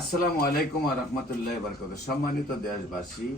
আসসালামু আলাইকুম রহমতুল্লাহ বরকত সম্মানিত দেশবাসী,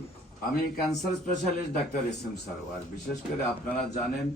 আমি cancer specialist doctor S M Sarwar বিশেষ করে আপনারা জানেন,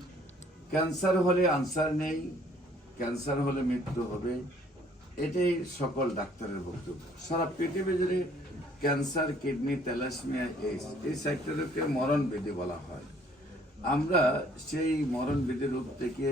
ক্যান্সার হলে আনসার নেই, ক্যান্সার হলে মৃত্যু হবে। এটাই সকল ডাক্তারের বক্তব্য। সারা পৃথিবী জুড়ে ক্যান্সার, কিডনি তেলাসমিয়া এইস এই সেক্টরকে মরণ বিধি বলা হয়। আমরা সেই মরণ বিধি রূপ থেকে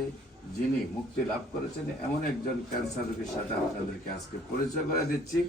যিনি মুক্তি লাভ করেছেন, এমন একজন ক্যান্সার রোগীর সাথে আপনাদেরকে আজকে পরিচয় করে দিচ্ছি।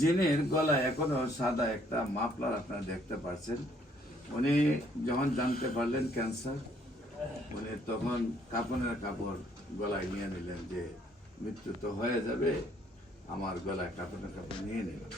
যিনির গলায় এখনও সাদা একটা মাফলার আপনারা দেখতে পাচ্ছেন। উনি যখন জানতে পারলেন ক্যান্সার, উনি তখন কাপনের কাপড় গলায় নিয়ে নিলেন যে, মৃত্যু তো হয়ে যাবে, আমার গলায় কাপড়ের কাপড় নিয়ে নিলাম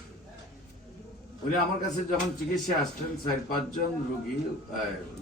উনি আমার কাছে যখন চিকিৎসা আসতেন চার, পাঁচজন রুগী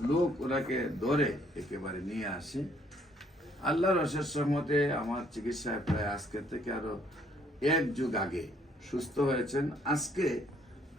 লোক ওনাকে ধরে একেবারে নিয়ে আসে। আল্লাহর অশেষ মতে আমার চিকিৎসায় প্রায় আজকের থেকে আরও এক যুগ আগে সুস্থ হয়েছেন। আজকে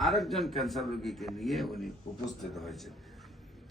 আরেকজন ক্যান্সার রোগীকে নিয়ে উনি উপস্থিত হয়েছেন।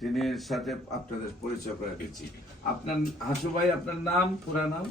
তিনি সাথে আপনাদের পরিচয় করে দিচ্ছি। আপনার হাসু ভাই আপনার নাম পুরা নাম?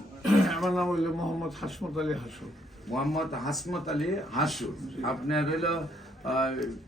আমার নাম হইল মোহাম্মদ হাসমত আলী হাসু। মোহাম্মদ হাসমত আলী হাসু। আপনার হইল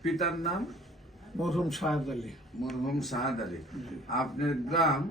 পিতার নাম? মরহুম শাহাদ আলী। মরহুম সাহাদ আলী। আপনার গ্রাম?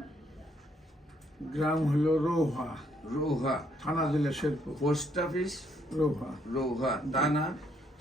গ্রাম হলো রৌহা। রোহা। থানা জেলা শেরপুর। Post office? রৌহা রৌহা দানা?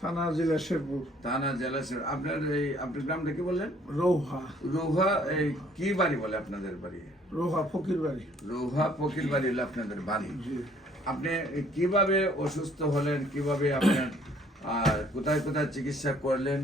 থানা জেলা শেরপুর। থানা জেলা আপনার এই আপনার গ্রামটা কি বললেন? রৌহা। রৌহা এই কি বাড়ি বলে আপনাদের বাড়ি? রৌহা ফকির বাড়ি। রৌহা ফকির বাড়ি হলো আপনাদের বাড়ি। আপনি কীভাবে অসুস্থ হলেন কীভাবে আপনার আর কোথায় কোথায় চিকিৎসা করলেন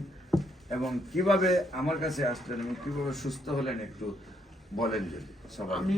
এবং কীভাবে আমার কাছে আসলেন এবং কীভাবে সুস্থ হলেন একটু বলেন যদি সবাই। আমি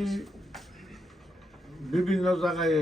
বিভিন্ন জায়গায়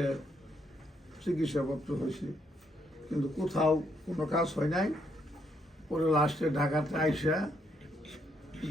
চিকিৎসাপত্র হয়েছি। কিন্তু কোথাও কোনো কাজ হয় নাই। পরে লাস্টে ঢাকাতে আইসা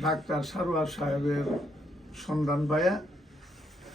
ডাক্তার সারোয়ার সাহেবের সন্ধান পায়া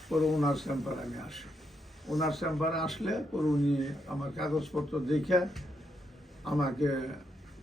পরে ওনার চেম্বার আমি আসি। ওনার চেম্বারে আসলে পরে উনি আমার কাগজপত্র দেখে আমাকে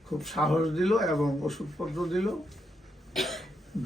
খুব সাহস দিল এবং ওষুধপত্র দিল।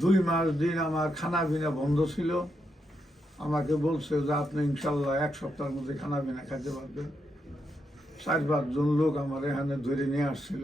দুই মাস দিন আমার খানা পিনা বন্ধ ছিল। আমাকে বলছে যে আপনি ইনশাল্লাহ এক সপ্তাহের মধ্যে খানা পিনা খাইতে পারবেন। চার পাঁচজন লোক আমার এখানে ধরে নিয়ে আসছিল।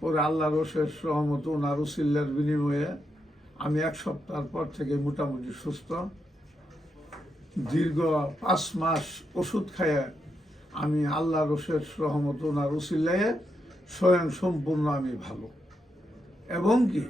পরে আল্লাহর অশেষ সহমত ওনার উসিল্লার বিনিময়ে আমি এক সপ্তাহ পর থেকে মোটামুটি সুস্থ। দীর্ঘ পাঁচ মাস ওষুধ খাইয়ে আমি আল্লাহর অশেষ রহমত, ওনার উসিল্লায় স্বয়ং সম্পূর্ণ আমি ভালো। এবং কি?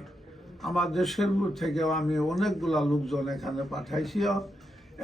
আমার দেশের থেকেও আমি অনেকগুলা লোকজন এখানে পাঠাইছিও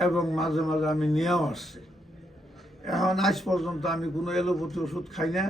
এবং মাঝে মাঝে আমি নিয়েও আসছি। এখন আজ পর্যন্ত আমি কোনো এলোপতি ওষুধ খাই না।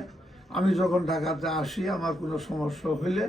আমি যখন ঢাকাতে আসি, আমার কোনো সমস্যা হইলে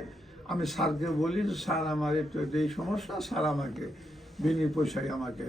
আমি স্যারকে বলি যে, স্যার, আমার একটু এই সমস্যা, স্যার আমাকে বিনি পয়সায় আমাকে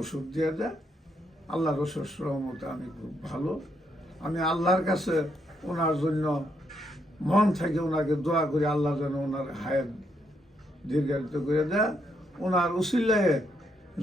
ওষুধ দিয়ে দেয় আল্লাহর অশেষ রহমতে আমি খুব ভালো। আমি আল্লাহর কাছে ওনার জন্য মন থেকে ওনাকে দোয়া করি, আল্লাহ যেন ওনার হায়াত দীর্ঘায়িত করে দেয় ওনার উসিল্লায়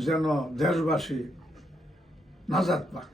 যেন দেশবাসী নাজাত পাক।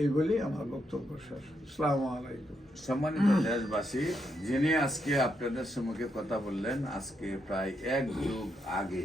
এই বলেই আমার বক্তব্য শেষ। আসসালামু আলাইকুম। সম্মানিত দেশবাসী, যিনি আজকে আপনাদের সম্মুখে কথা বললেন, আজকে প্রায় এক যুগ আগে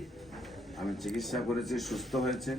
আমি চিকিৎসা করেছি, সুস্থ হয়েছেন।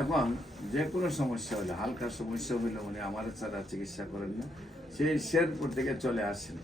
এখন যে কোনো সমস্যা হলে, হালকা সমস্যা হলে উনি আমার ছাড়া চিকিৎসা করেন না। সেই শেরপুর থেকে চলে আসেন।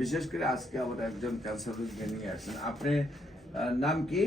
বিশেষ করে আজকে আমরা একজন ক্যান্সার রোগীকে নিয়ে আসেন। আপনি নাম কি?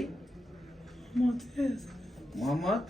মোহাম্মদ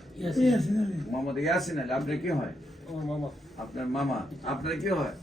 মোহাম্মদ? ইয়াসিন আলী। আপনার কি হয়? আপনার মামা। আপনার কি হয়?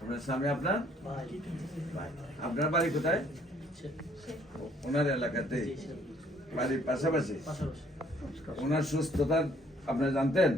আপনার স্বামী আপনার? আপনার বাড়ি কোথায়? ওনার এলাকাতে। বাড়ির পাশাপাশি? ওনার সুস্থতা আপনারা জানতেন?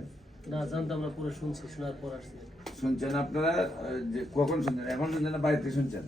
না জানতাম না পুরো শুনছি শোনার পর আসছি। শুনছেন আপনারা? যে কখন শুনছেন? এখন শুনছেন না বাড়িতে শুনছেন?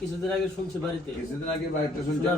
কিছুদিন আগে শুনছি বাড়িতে। কিছুদিন আগে বাড়িতে শুনছেন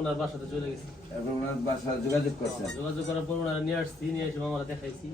ওনার বাসাতে চলে গেছি। এখন ওনার বাসা যোগাযোগ করছেন? যোগাযোগ করার পর ওনারা নিয়ে আসছি নিয়ে এসে আমরা দেখাইছি।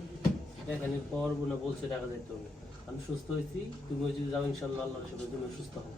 দেখানোর পর ওনা বলছে টাকা যাইতে হবে। আমি সুস্থ হয়েছি। তুমি যদি যাও ইনশাল্লাহ আল্লাহর সাথে তুমি সুস্থ হব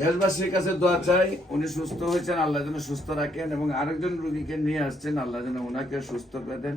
দেশবাসীর কাছে দোয়া চাই উনি সুস্থ হয়েছেন আল্লাহ যেন সুস্থ রাখেন এবং আরেকজন রুগীকে নিয়ে আসছেন আল্লাহ যেন ওনাকে সুস্থ করে দেন।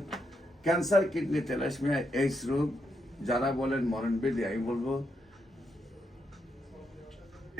ক্যান্সার কিডনি তেলাসমিয়া এইস রোগ যারা বলেন মরণ বেদি, আমি বলব,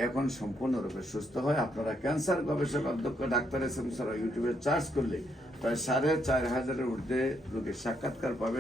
এখন সম্পূর্ণরূপে সুস্থ হয়। আপনারা ক্যান্সার গবেষক, অধ্যক্ষ, ডাক্তার, এস এম সারা ইউটিউবে চার্জ করলে প্রায় সাড়ে চার হাজারের ঊর্ধ্বে রোগীর সাক্ষাৎকার পাবেন।